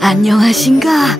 안녕하신가?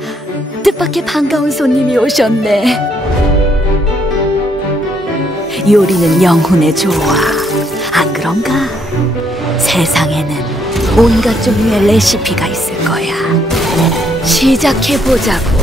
뜻밖의 반가운 손님이 오셨네. 요리는 영혼의 조화. 안 그런가? 세상에는 온갖 종류의 레시피가 있을 거야. 시작해보자고.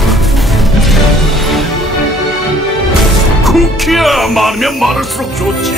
쿠키야 많으면 많을수록 좋지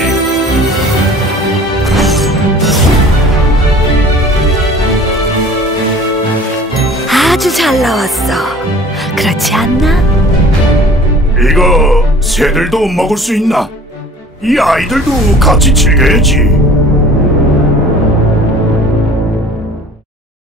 아주 잘 나왔어. 그렇지 않나? 이거 새들도 먹을 수 있나? 이 아이들도 같이 즐겨야지